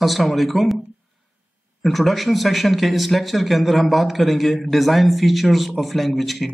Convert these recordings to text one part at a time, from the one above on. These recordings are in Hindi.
अस्सलाम वालेकुम। इंट्रोडक्शन सेक्शन के इस लेक्चर के अंदर हम बात करेंगे डिज़ाइन फीचर्स ऑफ़ लैंग्वेज की।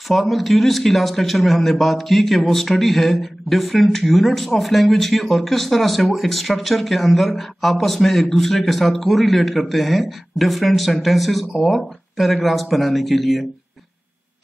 फॉर्मल थ्योरीज की लास्ट लेक्चर में हमने बात की कि वो स्टडी है डिफरेंट यूनिट्स ऑफ़ लैंग्वेज की और किस तरह से वो एक स्ट्रक्चर के अंदर आपस में एक दूसरे के साथ कोरिलेट करते हैं डिफरेंट सेंटेंसेस और पैराग्राफ्स बनाने के लिए।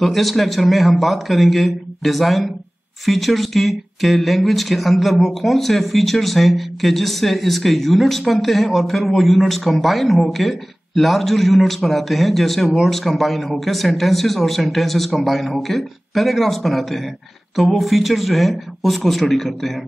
तो इस लेक्चर में हम बात करेंगे डिज़ाइन फीचर्स की, के लैंग्वेज के अंदर वो कौन से फीचर्स हैं कि जिससे इसके यूनिट्स बनते हैं और फिर वो यूनिट्स कंबाइन होके लार्जर यूनिट्स बनाते हैं, जैसे वर्ड्स कंबाइन होके सेंटेंसेस और सेंटेंसेस कंबाइन होके पैराग्राफ्स बनाते हैं। तो वो फीचर्स जो हैं, उसको स्टडी करते हैं।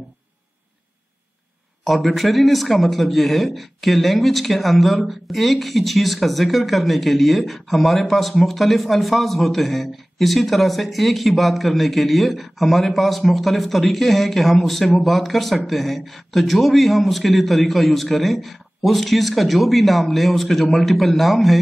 ऑर्बिट्रेरीनेस का मतलब यह है कि लैंग्वेज के अंदर एक ही चीज़ का ज़िक्र करने के लिए हमारे पास मुख्तलिफ़ अल्फाज होते हैं। इसी तरह से एक ही बात करने के लिए हमारे पास मुख्तलिफ़ तरीके हैं कि हम उससे वो बात कर सकते हैं तो जो भी हम उसके लिए तरीका यूज़ करें, उस चीज़ का जो भी नाम लें, उसके जो मल्टीपल नाम है,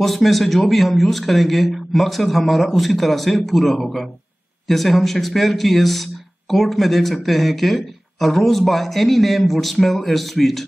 उसमें से जो भी हम यूज़ करेंगे, मकसद हमारा उसी तरह से पूरा होगा जैसे हम शेक्सपियर की इस कोर्ट में देख सकते हैं कि, A rose by any name would smell as sweet.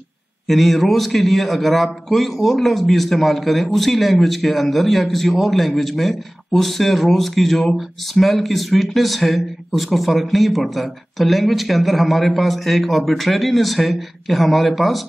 यानी रोज के लिए अगर आप कोई और लफ्ज भी इस्तेमाल करें, उसी लैंग्वेज के अंदर या किसी और लैंग्वेज में, उससे रोज की जो स्मेल की स्वीटनेस है, उसको फ़र्क नहीं पड़ता। तो लैंग्वेज के अंदर हमारे पास एक ऑर्बिट्रेरीनेस है कि हमारे पास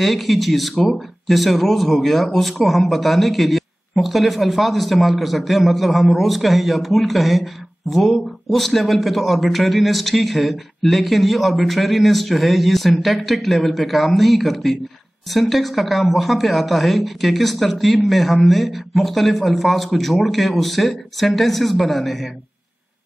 एक ही चीज़ को, जैसे रोज हो गया, उसको हम बताने के लिए मुख्तलिफ़ अल्फाज इस्तेमाल कर सकते हैं। मतलब हम रोज कहें या फूल कहें वो उस लेवल पे तो ऑर्बिट्रेरीनेस ठीक है, लेकिन ये ऑर्बिट्रेरीनेस जो है, ये सिंटेक्टिक लेवल पे काम नहीं करती। सिंटेक्स का काम वहाँ पे आता है कि किस तरतीब में हमने मुख्तलिफ़ अल्फाज को जोड़ के उससे सेंटेंसेस बनाने हैं।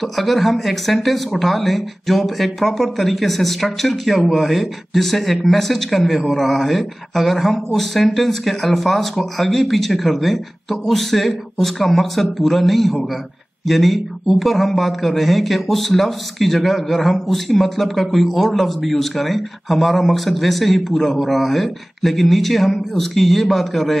तो अगर हम एक सेंटेंस उठा लें, जो एक प्रॉपर तरीके से स्ट्रक्चर किया हुआ है, जिससे एक मैसेज कन्वे हो रहा है, अगर हम उस सेंटेंस के अल्फाज को आगे पीछे कर दें तो उससे उसका मकसद पूरा नहीं होगा। यानी ऊपर हम बात कर रहे हैं कि उस लफ्ज की जगह अगर हम उसी मतलब का कोई और लफ्ज भी यूज़ करें, हमारा मकसद वैसे ही पूरा हो रहा है, लेकिन नीचे हम उसकी ये बात कर रहे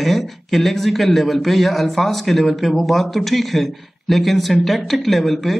हैं कि लेक्सिकल लेवल पे या अल्फाज के लेवल पे वो बात तो ठीक है, लेकिन सिंटेक्टिक लेवल पे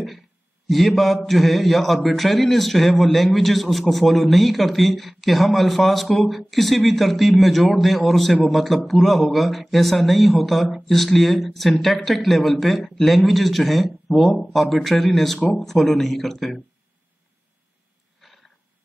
ये बात जो है या आर्बिट्रेरीनेस जो है वो लैंग्वेजेस उसको फॉलो नहीं करती कि हम अल्फाज को किसी भी तरतीब में जोड़ दें और उससे वो मतलब पूरा होगा, ऐसा नहीं होता। इसलिए सिंटेक्टिक लेवल पे लैंग्वेजेस जो हैं वो आर्बिट्रेरीनेस को फॉलो नहीं करते।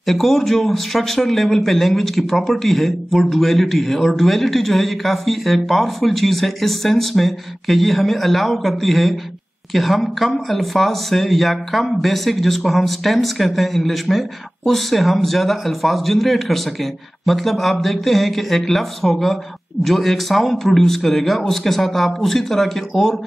एक और जो स्ट्रक्चरल लेवल पे लैंग्वेज की प्रॉपर्टी है, वो डुअलिटी है। और डुअलिटी जो है, ये काफ़ी एक पावरफुल चीज़ है इस सेंस में कि ये हमें अलाउ करती है कि हम कम अल्फाज से या कम बेसिक जिसको हम स्टेम्स कहते हैं इंग्लिश में, उससे हम ज़्यादा अल्फाज जनरेट कर सकें। मतलब आप देखते हैं कि एक लफ्ज होगा जो एक साउंड प्रोड्यूस करेगा, उसके साथ आप उसी तरह के और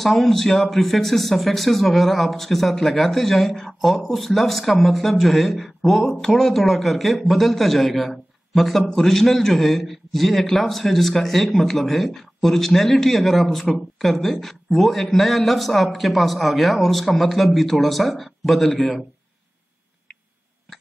साउंड्स या प्रीफिक्सेस सफिक्सेस वगैरह आप उसके साथ लगाते जाएँ और उस लफ्ज का मतलब जो है, वो थोड़ा थोड़ा करके बदलता जाएगा। मतलब ओरिजिनल जो है, ये एक लफ्ज है जिसका एक मतलब है ओरिजिनलिटी अगर आप उसको कर दें, वो एक नया लफ्ज आपके पास आ गया और उसका मतलब भी थोड़ा सा बदल गया।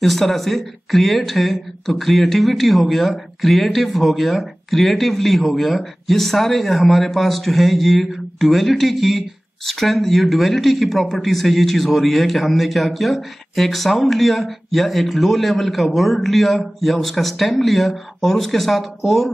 इस तरह से क्रिएट है तो क्रिएटिविटी हो गया क्रिएटिव हो गया क्रिएटिवली हो गया, ये सारे हमारे पास जो है, ये डुअलिटी की स्ट्रेंथ ये डुअलिटी की प्रॉपर्टी से ये चीज़ हो रही है कि हमने क्या किया? एक साउंड लिया या एक लो लेवल का वर्ड लिया या उसका स्टेम लिया और उसके साथ और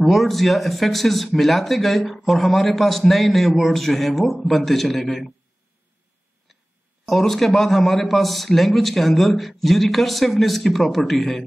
वर्ड्स या इफेक्ट्स मिलाते गए और हमारे पास नए नए वर्ड्स जो हैं वो बनते चले गए। और उसके बाद हमारे पास लैंग्वेज के अंदर ये रिकर्सिवनेस की प्रॉपर्टी है।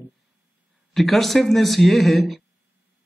रिकर्सिवनेस ये है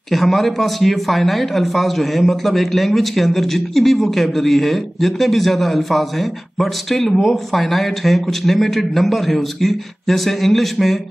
कि हमारे पास ये फाइनाइट अल्फाज जो है मतलब एक लैंग्वेज के अंदर जितनी भी वोकेबलरी है, जितने भी ज़्यादा अल्फाज हैं बट स्टिल वो फाइनाइट है, कुछ लिमिटेड नंबर है उसकी। जैसे इंग्लिश में,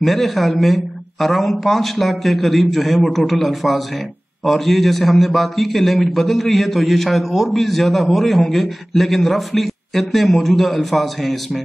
मेरे ख्याल में अराउंड पाँच लाख के करीब जो है वो टोटल अल्फाज हैं। और ये जैसे हमने बात की कि लैंग्वेज बदल रही है तो ये शायद और भी ज़्यादा हो रहे होंगे, लेकिन रफली इतने मौजूदा अल्फाज हैं इसमें।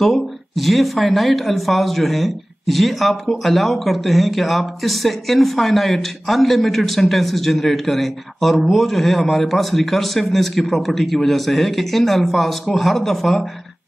तो ये फाइनाइट अल्फाज जो हैं ये आपको अलाउ करते हैं कि आप इससे इनफाइनाइट अनलिमिटेड सेंटेंसेस जनरेट करें। और वो जो है हमारे पास रिकर्सिवनेस की प्रॉपर्टी की वजह से है कि इन अल्फाज को हर दफ़ा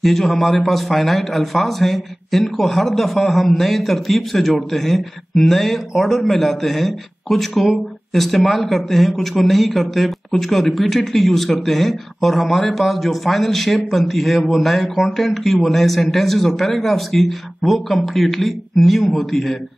ये जो हमारे पास फाइनाइट अल्फाज हैं, इनको हर दफ़ा हम नए तरतीब से जोड़ते हैं, नए ऑर्डर में लाते हैं, कुछ को इस्तेमाल करते हैं, कुछ को नहीं करते, कुछ को रिपीटेडली यूज़ करते हैं, और हमारे पास जो फाइनल शेप बनती है, वो नए कंटेंट की, वो नए सेंटेंसेस और पैराग्राफ्स की, वो कम्प्लीटली न्यू होती है।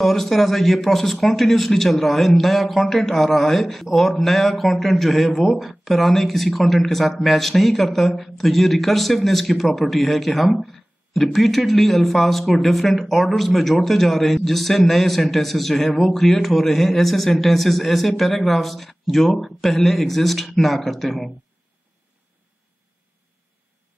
और इस तरह से ये प्रोसेस कॉन्टिन्यूसली चल रहा है, नया कंटेंट आ रहा है और नया कंटेंट जो है वो पुराने किसी कंटेंट के साथ मैच नहीं करता। तो ये रिकर्सिवनेस की प्रॉपर्टी है कि हम रिपीटेडली अल्फाज को डिफरेंट ऑर्डर्स में जोड़ते जा रहे हैं, जिससे नए सेंटेंसेस जो है वो क्रिएट हो रहे हैं, ऐसे सेंटेंसेस ऐसे पैराग्राफ्स जो पहले एग्जिस्ट ना करते हों।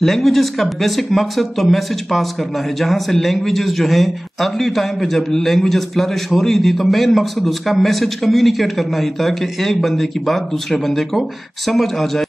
लैंग्वेजेस का बेसिक मकसद तो मैसेज पास करना है। जहाँ से लैंग्वेजेस जो हैं अर्ली टाइम पे जब लैंग्वेजेस फ्लरिश हो रही थी तो मेन मकसद उसका मैसेज कम्युनिकेट करना ही था कि एक बंदे की बात दूसरे बंदे को समझ आ जाए।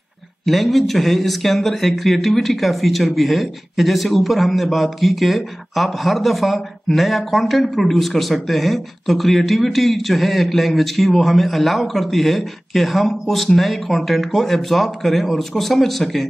लैंग्वेज जो है, इसके अंदर एक क्रिएटिविटी का फीचर भी है कि जैसे ऊपर हमने बात की कि आप हर दफ़ा नया कंटेंट प्रोड्यूस कर सकते हैं तो क्रिएटिविटी जो है एक लैंग्वेज की, वो हमें अलाउ करती है कि हम उस नए कंटेंट को एब्जॉर्ब करें और उसको समझ सकें।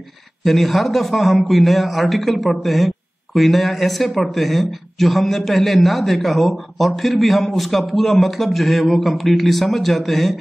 यानी हर दफ़ा हम कोई नया आर्टिकल पढ़ते हैं, कोई नया ऐसे पढ़ते हैं, जो हमने पहले ना देखा हो, और फिर भी हम उसका पूरा मतलब जो है, वो कम्प्लीटली समझ जाते हैं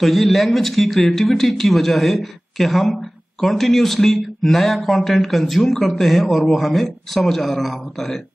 तो ये लैंग्वेज की क्रिएटिविटी की वजह है कि हम कॉन्टिन्यूसली नया कंटेंट कंज्यूम करते हैं और वो हमें समझ आ रहा होता है।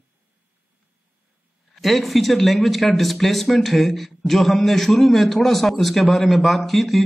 एक फीचर लैंग्वेज का डिस्प्लेसमेंट है, जो हमने शुरू में थोड़ा सा इसके बारे में बात की थी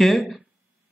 कि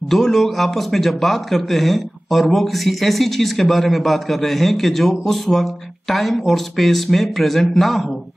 दो लोग आपस में जब बात करते हैं और वो किसी ऐसी चीज़ के बारे में बात कर रहे हैं कि जो उस वक्त टाइम और स्पेस में प्रेजेंट ना हो।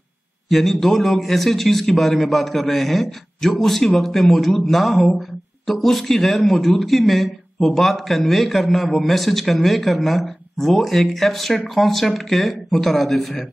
यानी दो लोग ऐसे चीज़ के बारे में बात कर रहे हैं जो उसी वक्त पे मौजूद ना हो तो उसकी गैर मौजूदगी में वो बात कन्वे करना, वो मैसेज कन्वे करना, वो एक एब्स्ट्रैक्ट कॉन्सेप्ट के मुतरदफ है।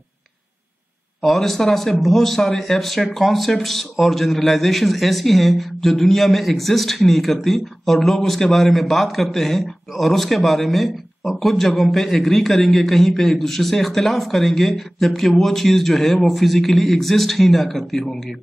और इस तरह से बहुत सारे एब्स्ट्रैक्ट कॉन्सेप्ट्स और जनरलाइजेशन ऐसी हैं जो दुनिया में एग्जिस्ट ही नहीं करती और लोग उसके बारे में बात करते हैं और उसके बारे में कुछ जगहों पे एग्री करेंगे, कहीं पे एक दूसरे से इख्तलाफ करेंगे, जबकि वो चीज़ जो है वो फिजिकली एग्जिस्ट ही ना करती होंगी।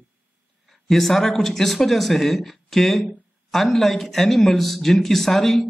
ये सारा कुछ इस वजह से है कि अनलाइक एनिमल्स जिनकी सारी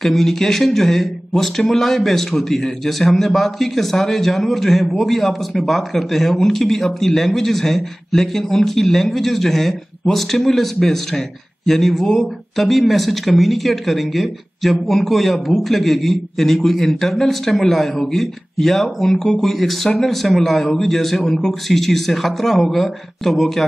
कम्युनिकेशन जो है, वो स्टिमुलाई बेस्ड होती है। जैसे हमने बात की कि सारे जानवर जो हैं, वो भी आपस में बात करते हैं, उनकी भी अपनी लैंग्वेजेस हैं, लेकिन उनकी लैंग्वेजेस जो हैं, वो स्टिमुलस बेस्ड हैं। यानी वो तभी मैसेज कम्युनिकेट करेंगे जब उनको या भूख लगेगी, यानी कोई इंटरनल स्टेमुलाई होगी, या उनको कोई एक्सटर्नल स्टेमुलाई होगी, जैसे उनको किसी चीज़ से खतरा होगा तो वो क्या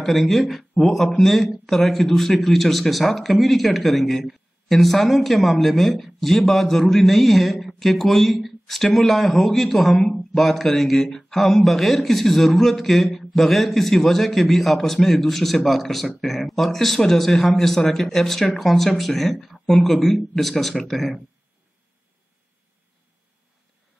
करेंगे? वो अपने तरह के दूसरे क्रीचर्स के साथ कम्युनिकेट करेंगे। इंसानों के मामले में ये बात ज़रूरी नहीं है कि कोई स्टेमुलाई होगी तो हम बात करेंगे। हम बगैर किसी ज़रूरत के, बगैर किसी वजह के भी आपस में एक दूसरे से बात कर सकते हैं। और इस वजह से हम इस तरह के एब्स्ट्रैक्ट कॉन्सेप्ट जो हैं, उनको भी डिस्कस करते हैं।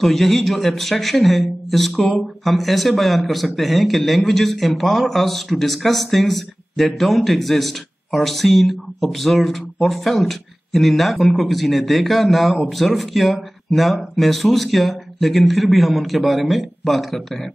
तो यही जो एब्स्ट्रैक्शन है, इसको हम ऐसे बयान कर सकते हैं कि languages empower us to discuss things that don't exist और सीन ऑब्ज़र्व और फेल्ट यानी ना उनको किसी ने देखा, ना ऑब्ज़र्व किया ना महसूस किया, लेकिन फिर भी हम उनके बारे में बात करते हैं।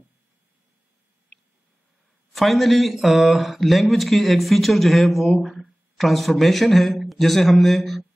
फाइनली लैंग्वेज की एक फीचर जो है वो ट्रांसफॉर्मेशन है। जैसे हमने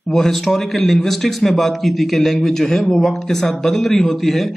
वो हिस्टोरिकल लिंग्विस्टिक्स में बात की थी कि लैंग्वेज जो है वो वक्त के साथ बदल रही होती है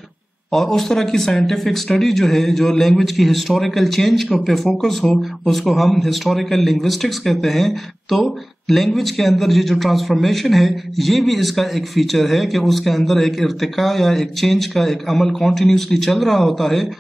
और उस तरह की साइंटिफिक स्टडी जो है, जो लैंग्वेज की हिस्टोरिकल चेंज को पे फोकस हो, उसको हम हिस्टोरिकल लिंग्विस्टिक्स कहते हैं। तो लैंग्वेज के अंदर ये जो ट्रांसफॉर्मेशन है, ये भी इसका एक फीचर है कि उसके अंदर एक इर्तिका या एक चेंज का एक अमल कॉन्टिन्यूसली चल रहा होता है।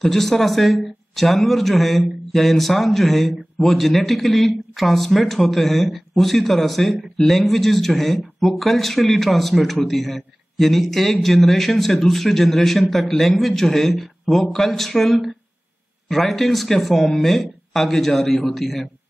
तो जिस तरह से जानवर जो है या इंसान जो है, वो जेनेटिकली ट्रांसमिट होते हैं, उसी तरह से लैंग्वेजेस जो हैं, वो कल्चरली ट्रांसमिट होती हैं। यानी एक जनरेशन से दूसरे जनरेशन तक लैंग्वेज जो है, वो कल्चरल राइटिंग्स के फॉर्म में आगे जा रही होती है।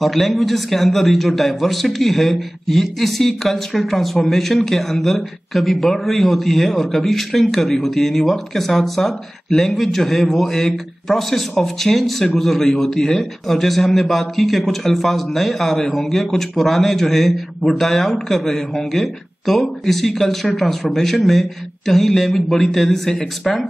और लैंग्वेजेस के अंदर ये जो डाइवर्सिटी है, ये इसी कल्चरल ट्रांसफॉर्मेशन के अंदर कभी बढ़ रही होती है और कभी श्रिंक कर रही होती है। यानी वक्त के साथ साथ लैंग्वेज जो है वो एक प्रोसेस ऑफ़ चेंज से गुजर रही होती है। और जैसे हमने बात की कि कुछ अल्फाज नए आ रहे होंगे, कुछ पुराने जो है वो डाई आउट कर रहे होंगे तो इसी कल्चरल ट्रांसफॉर्मेशन में कहीं लैंग्वेज बड़ी तेज़ी से एक्सपैंड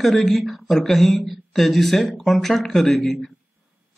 करेगी और कहीं तेज़ी से कॉन्ट्रैक्ट करेगी।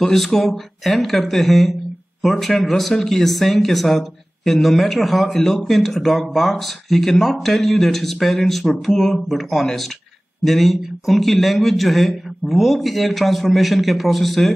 तो इसको एंड करते हैं बर्ट्रैंड रसल की इस सेइंग के साथ कि no matter how eloquent a dog barks, he cannot tell you that his parents were poor but honest. यानी उनकी लैंग्वेज जो है वो भी एक ट्रांसफॉर्मेशन के प्रोसेस से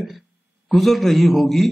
गुजर रही होगी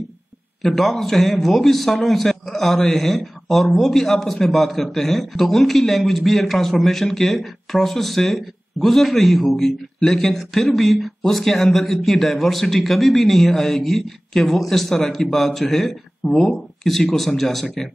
कि डॉग्स जो हैं वो भी सालों से आ रहे हैं और वो भी आपस में बात करते हैं तो उनकी लैंग्वेज भी एक ट्रांसफॉर्मेशन के प्रोसेस से गुजर रही होगी, लेकिन फिर भी उसके अंदर इतनी डाइवर्सिटी कभी भी नहीं आएगी कि वो इस तरह की बात जो है, वो किसी को समझा सके।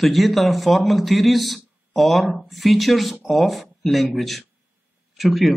तो ये तरह फॉर्मल थीरीज और फीचर्स ऑफ़ लैंग्वेज शुक्रिया।